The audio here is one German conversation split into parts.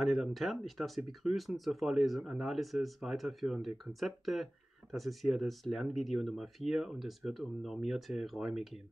Meine Damen und Herren, ich darf Sie begrüßen zur Vorlesung Analysis weiterführende Konzepte. Das ist hier das Lernvideo Nummer 4 und es wird um normierte Räume gehen.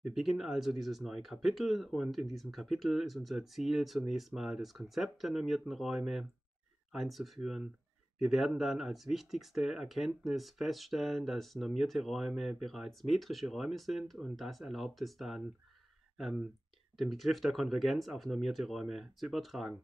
Wir beginnen also dieses neue Kapitel und in diesem Kapitel ist unser Ziel zunächst mal das Konzept der normierten Räume einzuführen. Wir werden dann als wichtigste Erkenntnis feststellen, dass normierte Räume bereits metrische Räume sind und das erlaubt es dann, ähm, den Begriff der Konvergenz auf normierte Räume zu übertragen.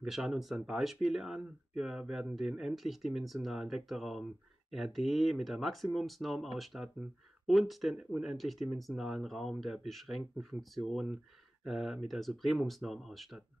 Wir schauen uns dann Beispiele an. Wir werden den endlich dimensionalen Vektorraum RD mit der Maximumsnorm ausstatten und den unendlich dimensionalen Raum der beschränkten Funktion äh, mit der Supremumsnorm ausstatten.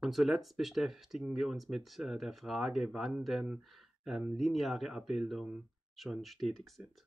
Und zuletzt beschäftigen wir uns mit äh, der Frage, wann denn ähm, lineare Abbildungen schon stetig sind.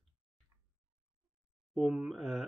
Um äh,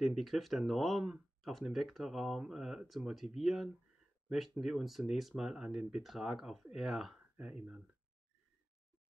den Begriff der Norm auf einem Vektorraum äh, zu motivieren, möchten wir uns zunächst mal an den Betrag auf R erinnern.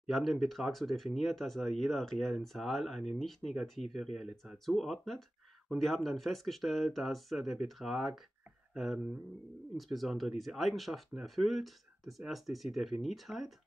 Wir haben den Betrag so definiert, dass er jeder reellen Zahl eine nicht negative reelle Zahl zuordnet. Und wir haben dann festgestellt, dass äh, der Betrag ähm, insbesondere diese Eigenschaften erfüllt. Das erste ist die Definitheit,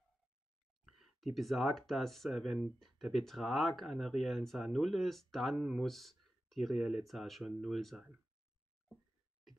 die besagt, dass äh, wenn der Betrag einer reellen Zahl 0 ist, dann muss die reelle Zahl schon 0 sein.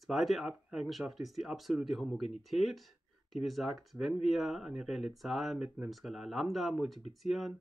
Zweite Eigenschaft ist die absolute Homogenität, die besagt, wenn wir eine reelle Zahl mit einem Skalar Lambda multiplizieren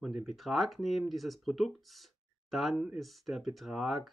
und den Betrag nehmen dieses Produkts, dann ist der Betrag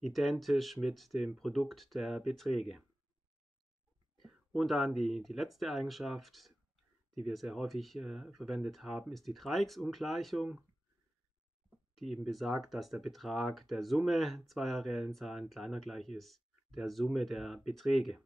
identisch mit dem Produkt der Beträge. Und dann die, die letzte Eigenschaft, die wir sehr häufig äh, verwendet haben, ist die Dreiecksumgleichung, die eben besagt, dass der Betrag der Summe zweier reellen Zahlen kleiner gleich ist der Summe der Beträge.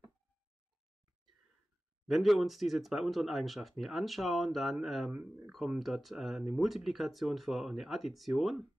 Wenn wir uns diese zwei unteren Eigenschaften hier anschauen, dann ähm, kommen dort äh, eine Multiplikation vor und eine Addition.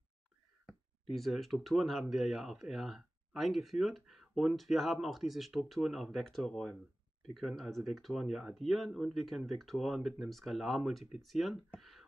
Diese Strukturen haben wir ja auf R eingeführt und wir haben auch diese Strukturen auf Vektorräumen. Wir können also Vektoren ja addieren und wir können Vektoren mit einem Skalar multiplizieren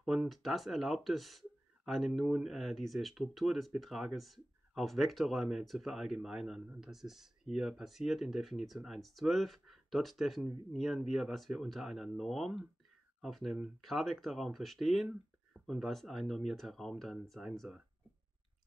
und das erlaubt es einem nun äh, diese Struktur des Betrages auf Vektorräume zu verallgemeinern. Und das ist hier passiert in Definition 1.12. Dort definieren wir, was wir unter einer Norm auf einem K-Vektorraum verstehen und was ein normierter Raum dann sein soll.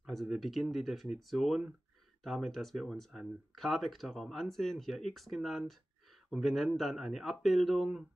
Also wir beginnen die Definition damit, dass wir uns einen K-Vektorraum ansehen, hier x genannt, und wir nennen dann eine Abbildung,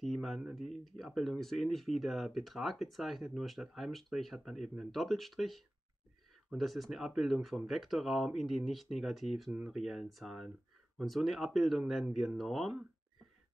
die man, die, die Abbildung ist so ähnlich wie der Betrag bezeichnet, nur statt einem Strich hat man eben einen Doppelstrich. Und das ist eine Abbildung vom Vektorraum in die nicht negativen reellen Zahlen. Und so eine Abbildung nennen wir Norm,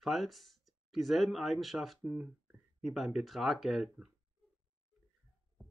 falls dieselben Eigenschaften wie beim Betrag gelten.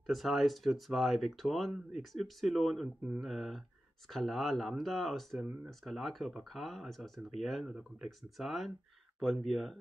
Das heißt, für zwei Vektoren xy und ein äh, Skalar Lambda aus dem Skalarkörper k, also aus den reellen oder komplexen Zahlen, wollen wir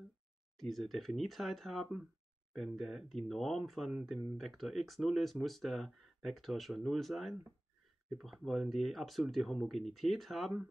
diese Definitheit haben. Wenn der, die Norm von dem Vektor x 0 ist, muss der Vektor schon 0 sein. Wir wollen die absolute Homogenität haben.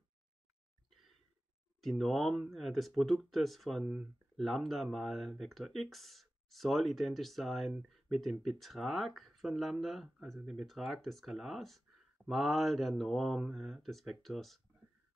Die Norm äh, des Produktes von Lambda mal Vektor x soll identisch sein mit dem Betrag von Lambda, also dem Betrag des Skalars, mal der Norm äh, des Vektors.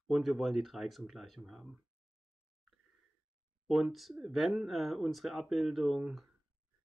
Und wir wollen die Dreiecksumgleichung haben. Und wenn äh, unsere Abbildung,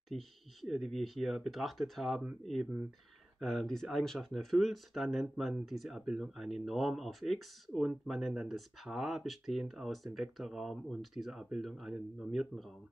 die, ich, äh, die, wir hier betrachtet haben, eben äh, diese Eigenschaften erfüllt, dann nennt man diese Abbildung eine Norm auf x und man nennt dann das Paar bestehend aus dem Vektorraum und dieser Abbildung einen normierten Raum.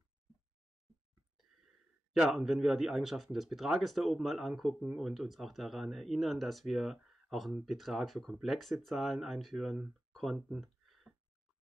Ja, und wenn wir die Eigenschaften des Betrages da oben mal angucken und uns auch daran erinnern, dass wir auch einen Betrag für komplexe Zahlen einführen konnten,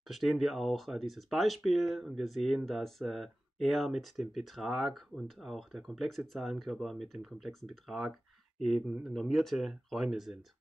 verstehen wir auch äh, dieses Beispiel und wir sehen, dass äh, er mit dem Betrag und auch der komplexe Zahlenkörper mit dem komplexen Betrag eben normierte Räume sind.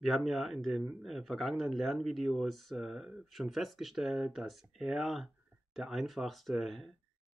Wir haben ja in den äh, vergangenen Lernvideos äh, schon festgestellt, dass R der einfachste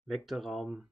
Vektorraum,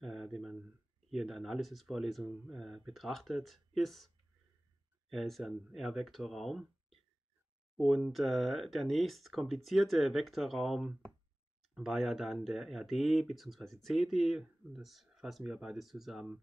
äh, den man hier in der Analysisvorlesung äh, betrachtet, ist. Er ist ein R-Vektorraum. Und äh, der nächst komplizierte Vektorraum war ja dann der RD bzw. CD. Und das fassen wir beides zusammen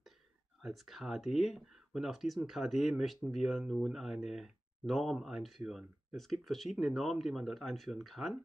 als KD. Und auf diesem KD möchten wir nun eine Norm einführen. Es gibt verschiedene Normen, die man dort einführen kann.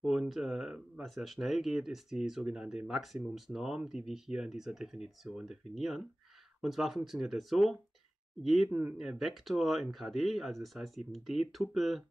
Und äh, was sehr schnell geht, ist die sogenannte Maximumsnorm, die wir hier in dieser Definition definieren. Und zwar funktioniert es so, jeden äh, Vektor in KD, also das heißt jeden D-Tuppel,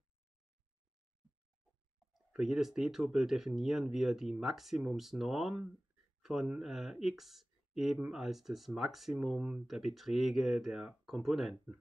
für jedes D-Tuppel definieren wir die Maximumsnorm von äh, x eben als das Maximum der Beträge der Komponenten.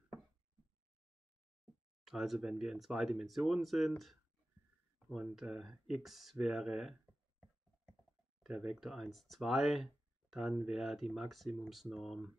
Also wenn wir in zwei Dimensionen sind und äh, x wäre der Vektor 1, 2, dann wäre die Maximumsnorm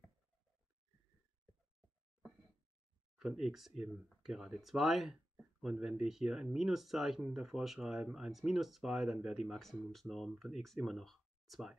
von x eben gerade 2. Und wenn wir hier ein Minuszeichen davor schreiben, 1 minus 2, dann wäre die Maximumsnorm von x immer noch 2.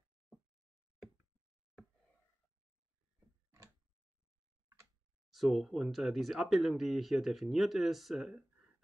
So, und äh, diese Abbildung, die hier definiert ist, äh,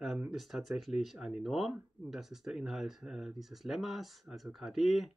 ähm, ist tatsächlich eine Norm. Das ist der Inhalt äh, dieses Lemmas, also KD,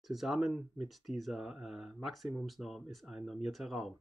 zusammen mit dieser äh, Maximumsnorm ist ein normierter Raum.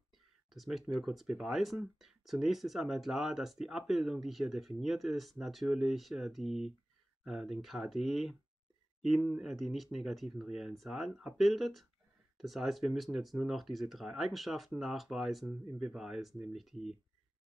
Das möchten wir kurz beweisen. Zunächst ist einmal klar, dass die Abbildung, die hier definiert ist, natürlich äh, die, äh, den KD in die nicht negativen reellen Zahlen abbildet. Das heißt, wir müssen jetzt nur noch diese drei Eigenschaften nachweisen im Beweis, nämlich die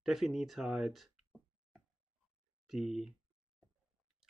Definitheit, die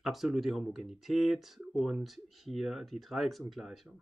absolute Homogenität und hier die Dreiecksungleichung.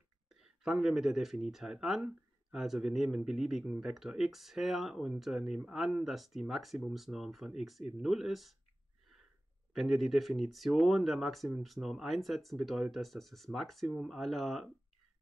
Fangen wir mit der Definitheit an. Also wir nehmen einen beliebigen Vektor x her und äh, nehmen an, dass die Maximumsnorm von x eben 0 ist. Wenn wir die Definition der Maximumsnorm einsetzen, bedeutet das, dass das Maximum aller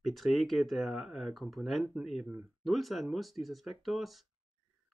Beträge der äh, Komponenten eben 0 sein muss, dieses Vektors.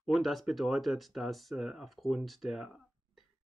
Und das bedeutet, dass äh, aufgrund der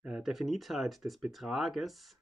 äh, Definitheit des Betrages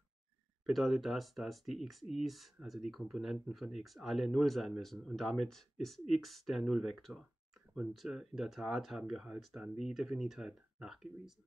bedeutet das, dass die xi's, also die Komponenten von x, alle 0 sein müssen. Und damit ist x der Nullvektor. Und äh, in der Tat haben wir halt dann die Definitheit nachgewiesen.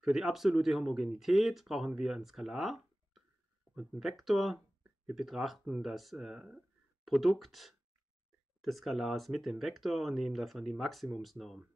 Für die absolute Homogenität brauchen wir ein Skalar und einen Vektor. Wir betrachten das äh, Produkt des Skalars mit dem Vektor und nehmen davon die Maximumsnorm.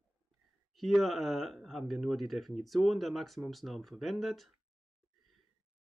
Hier äh, haben wir nur die Definition der Maximumsnorm verwendet.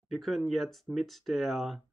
Wir können jetzt mit der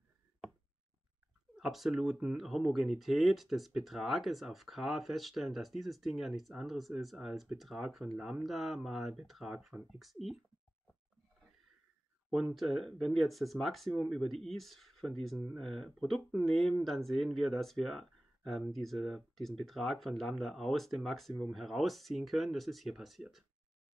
absoluten Homogenität des Betrages auf k feststellen, dass dieses Ding ja nichts anderes ist als Betrag von Lambda mal Betrag von xi. Und äh, wenn wir jetzt das Maximum über die i's von diesen äh, Produkten nehmen, dann sehen wir, dass wir ähm, diese, diesen Betrag von Lambda aus dem Maximum herausziehen können. Das ist hier passiert.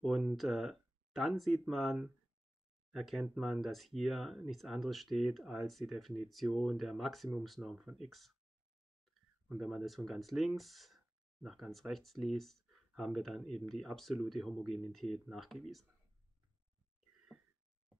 Und äh, dann sieht man, erkennt man, dass hier nichts anderes steht als die Definition der Maximumsnorm von x. Und wenn man das von ganz links nach ganz rechts liest, haben wir dann eben die absolute Homogenität nachgewiesen.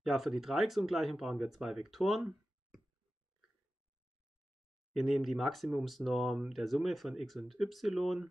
Ja, für die Dreiecksungleichung brauchen wir zwei Vektoren. Wir nehmen die Maximumsnorm der Summe von x und y,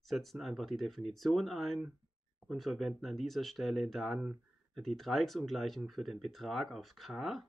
setzen einfach die Definition ein und verwenden an dieser Stelle dann die Dreiecksungleichung für den Betrag auf k.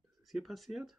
Das ist hier passiert.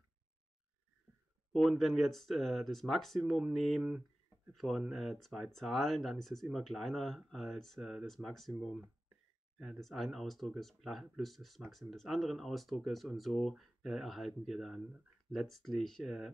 Und wenn wir jetzt äh, das Maximum nehmen von äh, zwei Zahlen, dann ist es immer kleiner als äh, das Maximum des einen Ausdruckes plus das Maximum des anderen Ausdruckes und so äh, erhalten wir dann letztlich äh,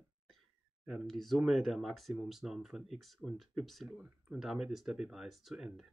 ähm, die Summe der Maximumsnormen von x und y. Und damit ist der Beweis zu Ende.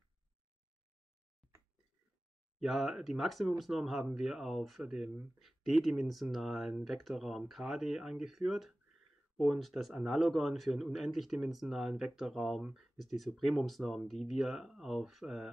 Ja, die Maximumsnorm haben wir auf dem d-dimensionalen Vektorraum KD eingeführt. Und das Analogon für einen unendlich-dimensionalen Vektorraum ist die Supremumsnorm, die wir auf äh,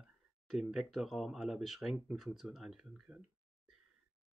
dem Vektorraum aller beschränkten Funktionen einführen können.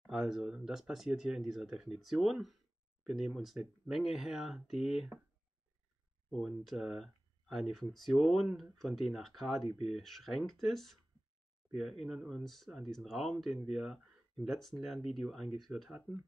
Also, das passiert hier in dieser Definition. Wir nehmen uns eine Menge her, d, und äh, eine Funktion von d nach k, die beschränkt ist. Wir erinnern uns an diesen Raum, den wir im letzten Lernvideo eingeführt hatten.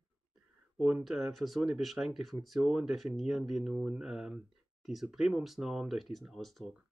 Und äh, für so eine beschränkte Funktion definieren wir nun ähm, die Supremumsnorm durch diesen Ausdruck.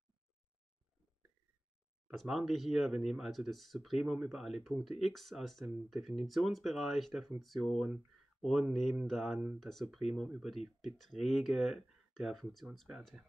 Was machen wir hier? Wir nehmen also das Supremum über alle Punkte x aus dem Definitionsbereich der Funktion und nehmen dann das Supremum über die Beträge der Funktionswerte.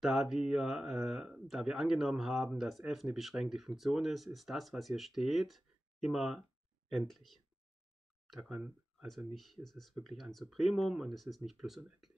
da wir, äh, da wir angenommen haben, dass f eine beschränkte Funktion ist, ist das, was hier steht, immer endlich. Da kann also nicht, es ist wirklich ein Supremum und es ist nicht plus unendlich.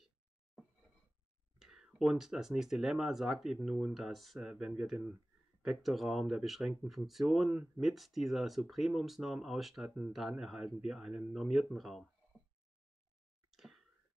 Und das nächste Lemma sagt eben nun, dass äh, wenn wir den Vektorraum der beschränkten Funktion mit dieser Supremumsnorm ausstatten, dann erhalten wir einen normierten Raum.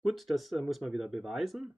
Gut, das äh, muss man wieder beweisen.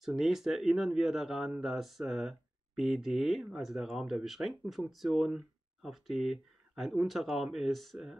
Zunächst erinnern wir daran, dass äh, BD, also der Raum der beschränkten Funktion auf D, ein Unterraum ist äh,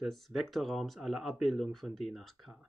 des Vektorraums aller Abbildungen von D nach K.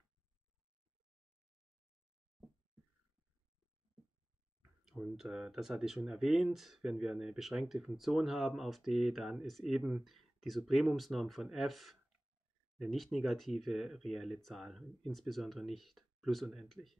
Und äh, das hatte ich schon erwähnt, wenn wir eine beschränkte Funktion haben auf D, dann ist eben die Supremumsnorm von f eine nicht negative reelle Zahl, insbesondere nicht plusunendlich.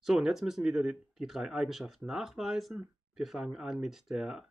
So, und jetzt müssen wir die, die drei Eigenschaften nachweisen. Wir fangen an mit der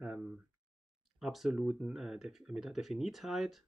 ähm, absoluten, äh, mit der Definitheit.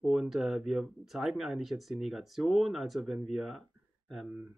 Und äh, wir zeigen eigentlich jetzt die Negation, also wenn wir, ähm,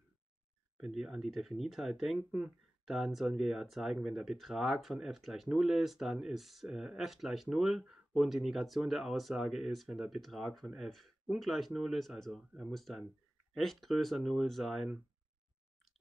wenn wir an die Definitheit denken, dann sollen wir ja zeigen, wenn der Betrag von f gleich 0 ist, dann ist äh, f gleich 0 und die Negation der Aussage ist, wenn der Betrag von f ungleich 0 ist, also er muss dann echt größer 0 sein,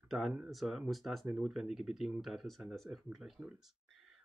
dann soll, muss das eine notwendige Bedingung dafür sein, dass f ungleich 0 ist.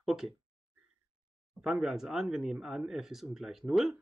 Okay, fangen wir also an. Wir nehmen an, f ist ungleich 0.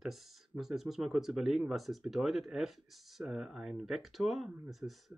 Das muss, jetzt muss man kurz überlegen, was das bedeutet. f ist äh, ein Vektor, es ist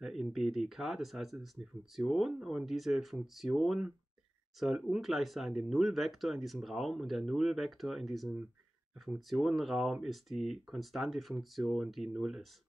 äh, in BDK, das heißt, es ist eine Funktion und diese Funktion soll ungleich sein dem Nullvektor in diesem Raum und der Nullvektor in diesem Funktionenraum ist die konstante Funktion, die 0 ist.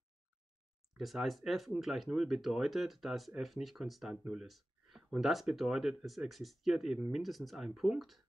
Das heißt, f ungleich 0 bedeutet, dass f nicht konstant 0 ist. Und das bedeutet, es existiert eben mindestens ein Punkt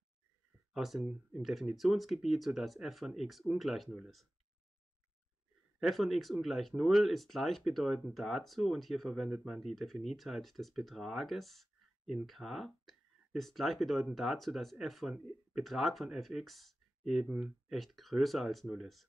aus dem, im Definitionsgebiet, sodass f von x ungleich 0 ist. f von x ungleich 0 ist gleichbedeutend dazu, und hier verwendet man die Definitheit des Betrages in k, ist gleichbedeutend dazu, dass f von Betrag von fx eben echt größer als 0 ist.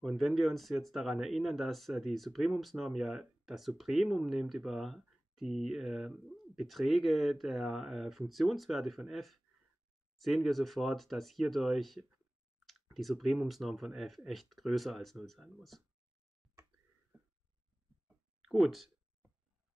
Und wenn wir uns jetzt daran erinnern, dass äh, die Supremumsnorm ja das Supremum nimmt über die äh, Beträge der äh, Funktionswerte von f, sehen wir sofort, dass hierdurch die Supremumsnorm von f echt größer als 0 sein muss. Gut,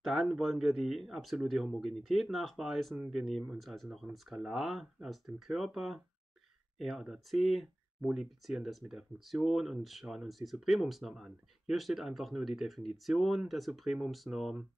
dann wollen wir die absolute Homogenität nachweisen. Wir nehmen uns also noch ein Skalar aus dem Körper, R oder C, multiplizieren das mit der Funktion und schauen uns die Supremumsnorm an. Hier steht einfach nur die Definition der Supremumsnorm.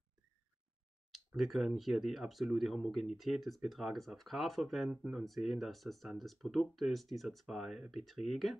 Wir können hier die absolute Homogenität des Betrages auf k verwenden und sehen, dass das dann das Produkt ist dieser zwei Beträge.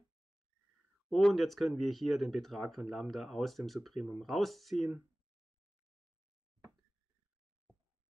Und jetzt können wir hier den Betrag von Lambda aus dem Supremum rausziehen.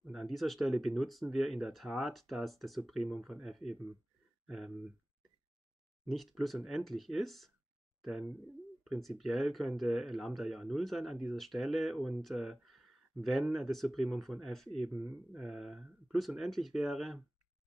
Und an dieser Stelle benutzen wir in der Tat, dass das Supremum von f eben ähm, nicht plus unendlich ist, denn prinzipiell könnte Lambda ja 0 sein an dieser Stelle und äh, wenn das Supremum von f eben äh, plus unendlich wäre,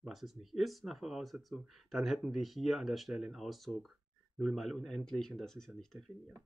was es nicht ist nach Voraussetzung, dann hätten wir hier an der Stelle einen Ausdruck 0 mal unendlich und das ist ja nicht definiert.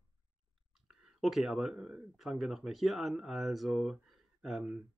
Okay, aber äh, fangen wir nochmal hier an. Also ähm,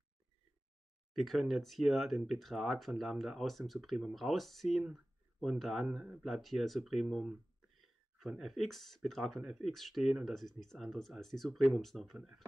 wir können jetzt hier den Betrag von Lambda aus dem Supremum rausziehen und dann bleibt hier Supremum von fx, Betrag von fx stehen und das ist nichts anderes als die Supremumsnorm von f.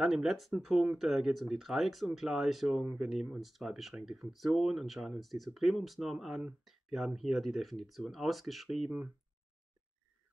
Dann im letzten Punkt äh, geht es um die Dreiecksumgleichung. Wir nehmen uns zwei beschränkte Funktionen und schauen uns die Supremumsnorm an. Wir haben hier die Definition ausgeschrieben.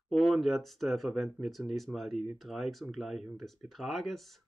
Und jetzt äh, verwenden wir zunächst mal die Dreiecksumgleichung des Betrages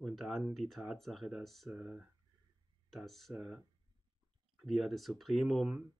und dann die Tatsache, dass, äh, dass äh, wir das Supremum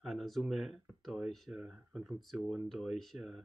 einer Summe durch, äh, von Funktionen durch äh,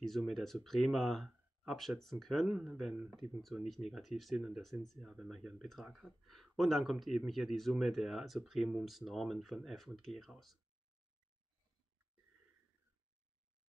die Summe der Suprema abschätzen können, wenn die Funktionen nicht negativ sind und das sind sie ja, wenn man hier einen Betrag hat. Und dann kommt eben hier die Summe der Supremumsnormen von f und g raus.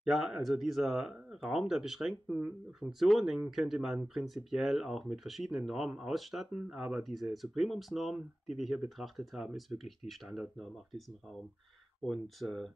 Ja, also dieser Raum der beschränkten Funktion, den könnte man prinzipiell auch mit verschiedenen Normen ausstatten, aber diese Supremumsnorm, die wir hier betrachtet haben, ist wirklich die Standardnorm auf diesem Raum. Und, äh,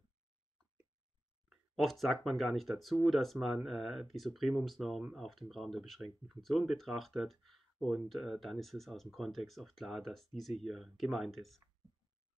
Oft sagt man gar nicht dazu, dass man äh, die Supremumsnorm auf dem Raum der beschränkten Funktion betrachtet und äh, dann ist es aus dem Kontext oft klar, dass diese hier gemeint ist.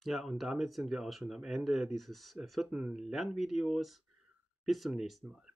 Ja, und damit sind wir auch schon am Ende dieses äh, vierten Lernvideos. Bis zum nächsten Mal.